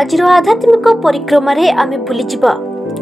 ଆଜିର ଆଧ୍ୟାତ୍ମିକ ପରିକ୍ରମାରେ ଆମେ ବୁଲିଯିବା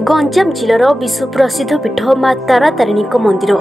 ଗଞ୍ଜାମ ଜିଲ୍ଲାର ବିଶ୍ୱ ପ୍ରସିଦ୍ଧ ପୀଠ ମା ତାରା ତାରିଣୀଙ୍କ ମନ୍ଦିର।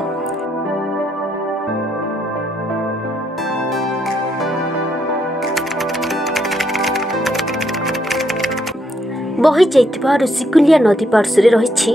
ବହି ଯାଇଥିବା ଋଷିକୁଲିଆ ନଦୀ ପାର୍ଶ୍ୱରେ ରହିଛି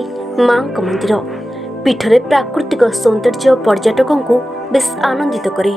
ମାଙ୍କ ମନ୍ଦିର। ପୀଠରେ ପ୍ରାକୃତିକ ସୌନ୍ଦର୍ଯ୍ୟ ପର୍ଯ୍ୟଟକଙ୍କୁ ବେଶ ଆନନ୍ଦିତ କରେ।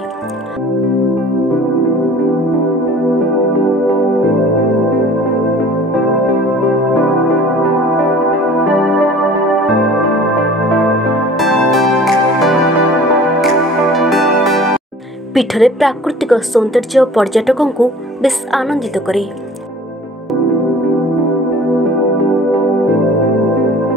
ପୀଠରେ ପ୍ରାକୃତିକ ସୌନ୍ଦର୍ଯ୍ୟ ପର୍ଯ୍ୟଟକଙ୍କୁ ବେଶ ଆନନ୍ଦିତ କରେ।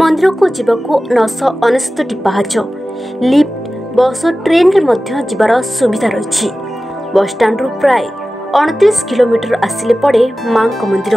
ମନ୍ଦିରକୁ ଯିବାକୁ ନଅଶହ ଅନେଶତଟି ପାହାଚ ଲିଫ୍ଟ ବସ୍ ଓ ଟ୍ରେନ୍ରେ ମଧ୍ୟ ଯିବାର ସୁବିଧା ରହିଛି। ବସ୍ଷ୍ଟାଣ୍ଡରୁ ପ୍ରାୟ ଅଣତିରିଶ କିଲୋମିଟର ଆସିଲେ ପଡ଼େ ମାଙ୍କ ମନ୍ଦିର।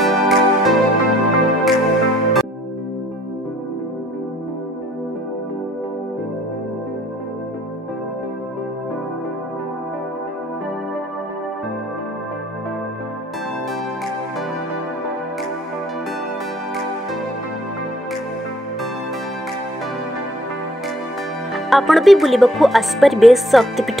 ଆପଣ ବି ବୁଲିବାକୁ ଆସିପାରିବେ ଶକ୍ତିପୀଠ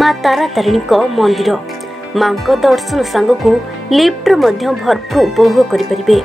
ମା ତାରା ତାରିଣୀଙ୍କ ମନ୍ଦିର। ମାଙ୍କ ଦର୍ଶନ ସାଙ୍ଗକୁ ଲିଫ୍ଟରେ ମଧ୍ୟ ଭରପୁର ଉପଭୋଗ କରିପାରିବେ।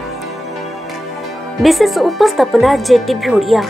ବିଶେଷ ଉପସ୍ଥାପନା ଜେଟିଭି ଓଡ଼ିଆ।